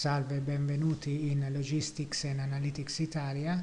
Salve e benvenuti in Logistics and Analytics Italia.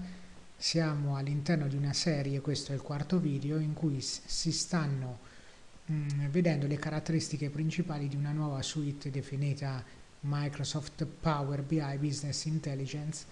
Siamo all'interno di una serie, questo è il quarto video, in cui si stanno mh, mm, vedendo le caratteristiche principali di una nuova suite definita Microsoft Power BI Business Intelligence,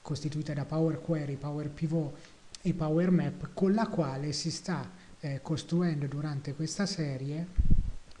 costituita da Power Query, Power Pivot e Power Map, con la quale si sta eh, costruendo durante questa serie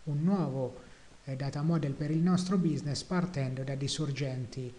un nuovo data model per il nostro business partendo da dei sorgenti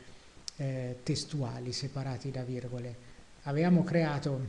eh, testuali separati da virgole. Avevamo creato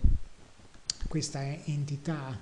questa entità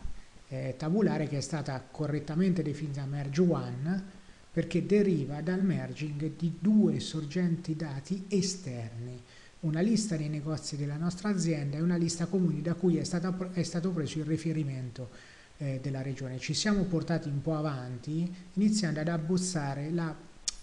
eh, tabulare che è stata correttamente definita merge one perché deriva dal merging di due sorgenti dati esterni, una lista dei negozi della nostra azienda e una lista comuni da cui è, stata, è stato preso il riferimento eh, della regione. Ci siamo portati un po' avanti iniziando ad abbozzare la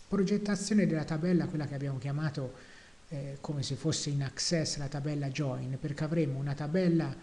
progettazione della tabella, quella che abbiamo chiamato eh, come se fosse in access la tabella join, perché avremo una tabella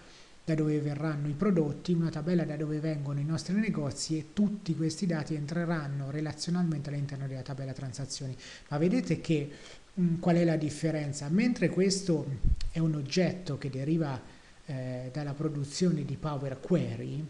da dove verranno i prodotti, una tabella da dove vengono i nostri negozi e tutti questi dati entreranno relazionalmente all'interno della tabella transazioni. Ma vedete che mh, mm, qual è la differenza? Mentre questo è un oggetto che deriva eh, dalla produzione di Power Query,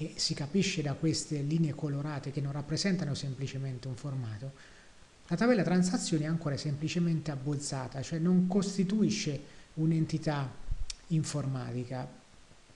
e si capisce da queste linee colorate che non rappresentano semplicemente un formato, la tabella transazioni è ancora semplicemente abbozzata, cioè non costituisce un'entità informatica.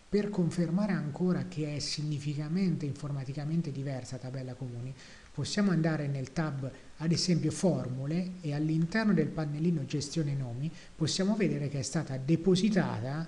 Per confermare ancora che è significativamente informaticamente diversa tabella comuni, possiamo andare nel tab ad esempio formule e all'interno del pannellino gestione nomi possiamo vedere che è stata depositata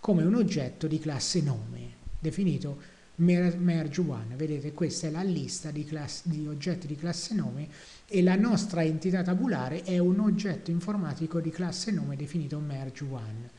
come un oggetto di classe nome, definito merge one. Vedete, questa è la lista di, di oggetti di classe nome e la nostra entità tabulare è un oggetto informatico di classe nome definito merge one.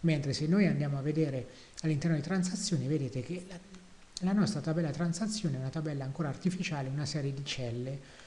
Mentre se noi andiamo a vedere all'interno di transazioni, vedete che la, la nostra tabella transazione è una tabella ancora artificiale, una serie di celle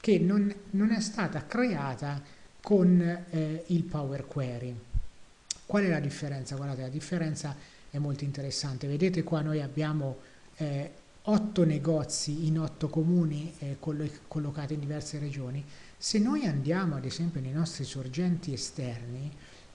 che non, non è stata creata con eh, il Power Query. Qual è la differenza? Guardate, la differenza è molto interessante. Vedete qua noi abbiamo eh, otto negozi in otto comuni eh, collocati in diverse regioni. Se noi andiamo ad esempio nei nostri sorgenti esterni,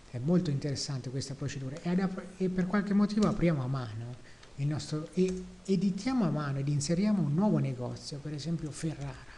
è molto interessante questa procedura, e, e per qualche motivo apriamo a mano il nostro, e editiamo a mano ed inseriamo un nuovo negozio, per esempio Ferrara.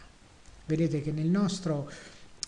Vedete che nel nostro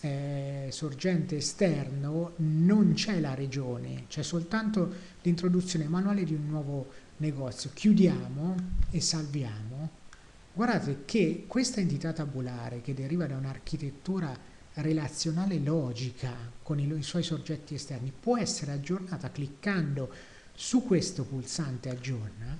eh, sorgente esterno non c'è la regione, c'è soltanto l'introduzione manuale di un nuovo negozio. Chiudiamo e salviamo. Guardate che questa entità tabulare che deriva da un'architettura relazionale logica con i, i suoi soggetti esterni può essere aggiornata cliccando su questo pulsante aggiorna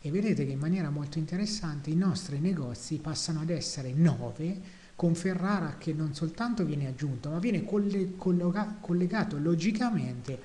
e vedete che in maniera molto interessante i nostri negozi passano ad essere 9 con Ferrara che non soltanto viene aggiunto, ma viene collegato logicamente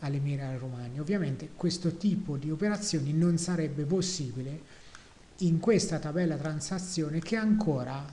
all'Emilia Romagna. Ovviamente questo tipo di operazioni non sarebbe possibile in questa tabella transazione che ancora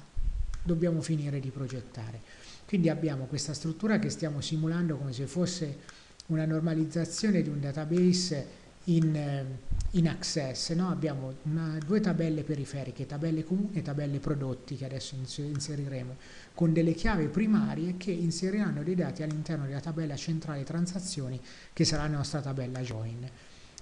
dobbiamo finire di progettare. Quindi abbiamo questa struttura che stiamo simulando come se fosse una normalizzazione di un database in, eh, in Access no? abbiamo una, due tabelle periferiche, tabelle comuni e tabelle prodotti che adesso inseriremo, con delle chiavi primarie che inseriranno dei dati all'interno della tabella centrale transazioni che sarà la nostra tabella join.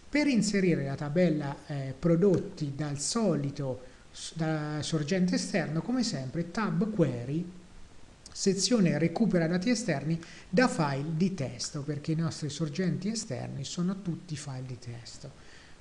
Per inserire la tabella eh, prodotti dal solito da sorgente esterno, come sempre, tab query sezione recupera dati esterni da file di testo perché i nostri sorgenti esterni sono tutti file di testo.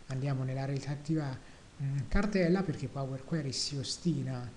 Andiamo nella relativa mh, mm, cartella perché Power Query si ostina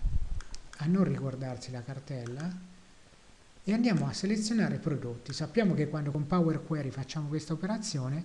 a non ricordarsi la cartella e andiamo a selezionare prodotti. Sappiamo che quando con Power Query facciamo questa operazione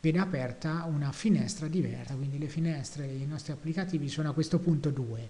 viene aperta una finestra diversa quindi le finestre dei nostri applicativi sono a questo punto due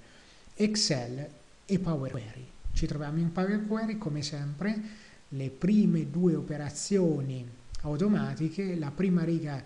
Excel e Power Query ci troviamo in Power Query come sempre, le prime due operazioni automatiche, la prima riga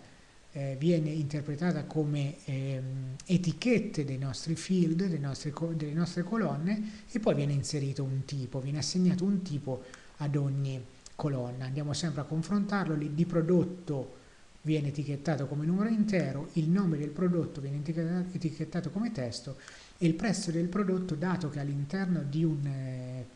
eh, viene interpretata come eh, etichette dei nostri field, dei nostri delle nostre colonne e poi viene inserito un tipo, viene assegnato un tipo ad ogni colonna. Andiamo sempre a confrontarlo, lì di prodotto viene etichettato come numero intero, il nome del prodotto viene etichettato come testo e il prezzo del prodotto dato che all'interno di un eh,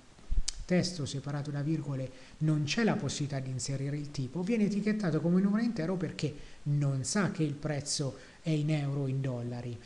testo separato da virgole non c'è la possibilità di inserire il tipo, viene etichettato come numero intero perché non sa che il prezzo è in euro o in dollari.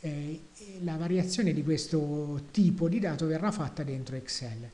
Eh, la variazione di questo tipo di dato verrà fatta dentro Excel.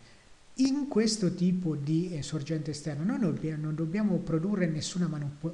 In questo tipo di eh, sorgente esterno noi non dobbiamo, produrre nessuna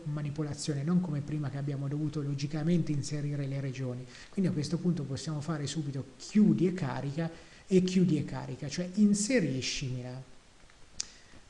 manipolazione, non come prima che abbiamo dovuto logicamente inserire le regioni. Quindi a questo punto possiamo fare subito chiudi e carica e chiudi e carica, cioè inseriscimela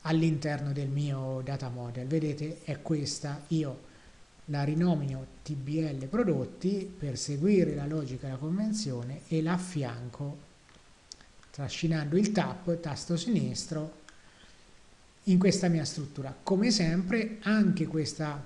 all'interno del mio data model. Vedete è questa, io la rinomino TBL prodotti per seguire la logica e la convenzione e la affianco trascinando il tap, tasto sinistro, in questa mia struttura. Come sempre anche questa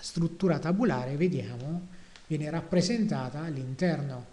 struttura tabulare, vediamo, viene rappresentata all'interno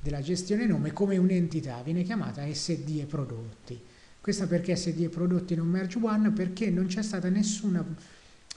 della gestione nome come un'entità, viene chiamata SD e prodotti. Questa perché SD e prodotti non merge one? Perché non c'è stata nessuna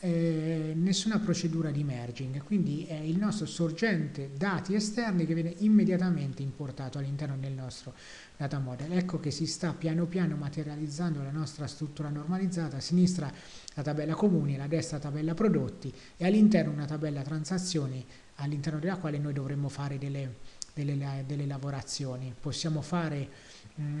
eh, nessuna procedura di merging, quindi è il nostro sorgente dati esterni che viene immediatamente importato all'interno del nostro data model. Ecco che si sta piano piano materializzando la nostra struttura normalizzata, a sinistra la tabella comuni, a destra la tabella prodotti e all'interno una tabella transazioni all'interno della quale noi dovremmo fare delle, delle, delle lavorazioni. Possiamo fare mh,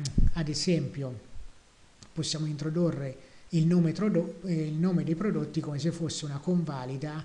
ad esempio, possiamo introdurre il nome, eh, il nome dei prodotti come se fosse una convalida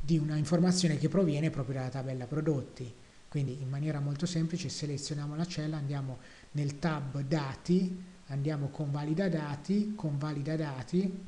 di una informazione che proviene proprio dalla tabella prodotti. Quindi in maniera molto semplice selezioniamo la cella, andiamo nel tab dati, andiamo con valida dati, con valida dati,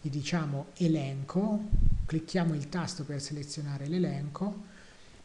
gli diciamo elenco, clicchiamo il tasto per selezionare l'elenco,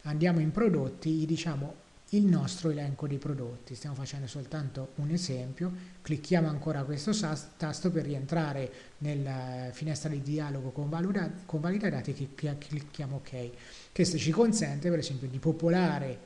andiamo in prodotti, gli diciamo il nostro elenco dei prodotti. Stiamo facendo soltanto un esempio, clicchiamo ancora questo tasto per rientrare nella finestra di dialogo con, valida, con valida dati e clicchiamo ok. Questo ci consente per esempio di popolare,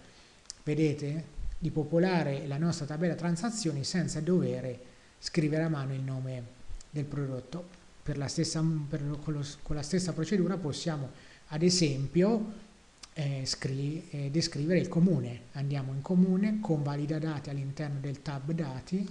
vedete, di popolare la nostra tabella transazioni senza dover scrivere a mano il nome del prodotto. Per la stessa, per, con, lo, con la stessa procedura possiamo ad esempio eh, eh, descrivere il comune. Andiamo in comune, convalida dati all'interno del tab dati,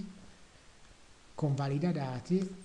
convalida dati,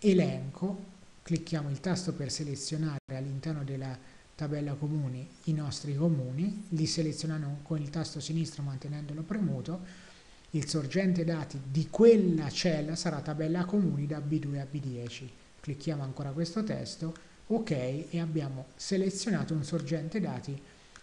elenco, clicchiamo il tasto per selezionare all'interno della tabella comuni i nostri comuni, li selezionano con il tasto sinistro mantenendolo premuto, il sorgente dati di quella cella sarà tabella comuni da B2 a B10. Clicchiamo ancora questo testo, ok e abbiamo selezionato un sorgente dati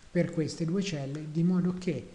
per queste due celle di modo che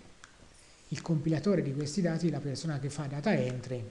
il compilatore di questi dati, la persona che fa data entry,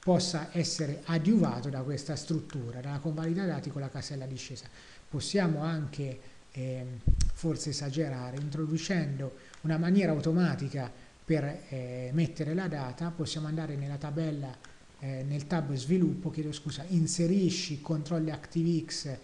possa essere adiuvato da questa struttura, dalla convalida dati con la casella discesa. Possiamo anche, eh, forse esagerare, introducendo una maniera automatica per eh, mettere la data, possiamo andare nella tabella eh, nel tab sviluppo, chiedo scusa, inserisci controlli ActiveX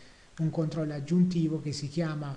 un controllo aggiuntivo che si chiama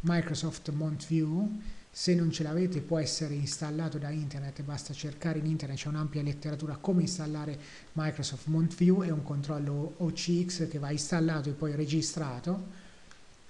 Microsoft MontView. Se non ce l'avete può essere installato da internet, basta cercare in internet, c'è un'ampia letteratura come installare Microsoft MontView, è un controllo OCX che va installato e poi registrato,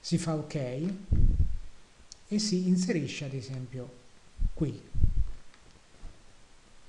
si fa ok. E si inserisce ad esempio qui.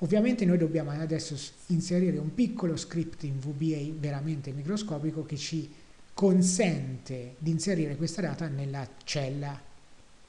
Ovviamente noi dobbiamo adesso inserire un piccolo script in VBA veramente microscopico che ci consente di inserire questa data nella cella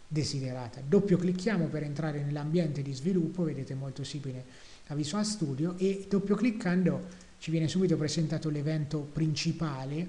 desiderata. Doppio clicchiamo per entrare nell'ambiente di sviluppo, vedete molto simile a Visual Studio e doppio cliccando ci viene subito presentato l'evento principale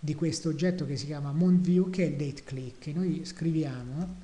di questo oggetto che si chiama MontView che è il date click noi scriviamo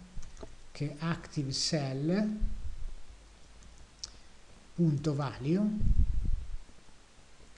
che active cell punto value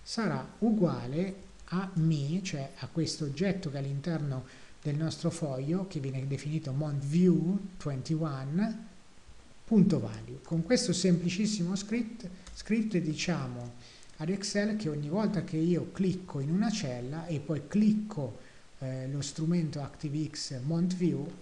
sarà uguale a me, cioè a questo oggetto che all'interno del nostro foglio che viene definito montview21.value. Con questo semplicissimo script, script diciamo ad Excel che ogni volta che io clicco in una cella e poi clicco eh, lo strumento ActiveX MontView,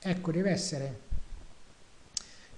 ecco deve essere,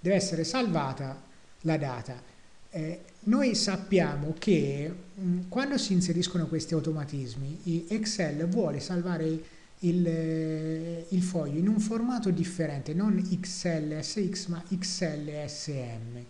deve essere salvata la data. Eh, noi sappiamo che mh, mm, quando si inseriscono questi automatismi, Excel vuole salvare il, eh, il, foglio in un formato differente, non XLSX ma XLSM.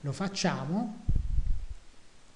lo facciamo,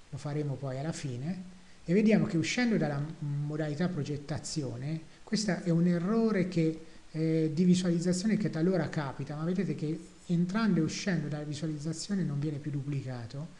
lo faremo poi alla fine, e vediamo che uscendo dalla modalità progettazione, questo è un errore che, eh, di visualizzazione che talora capita, ma vedete che entrando e uscendo dalla visualizzazione non viene più duplicato.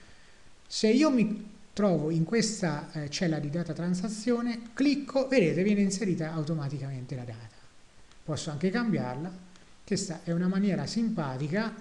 Se io mi trovo in questa eh, cella di data transazione, clicco, vedete, viene inserita automaticamente la data. Posso anche cambiarla, questa è una maniera simpatica,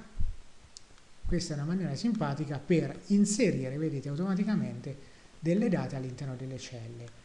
questa è una maniera simpatica per inserire, vedete, automaticamente delle date all'interno delle celle.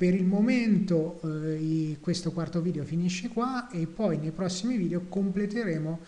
Per il momento eh, questo quarto video finisce qua e poi nei prossimi video completeremo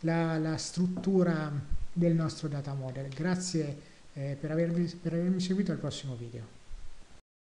la, la struttura del nostro data model. Grazie eh, per, avermi, per avermi seguito al prossimo video.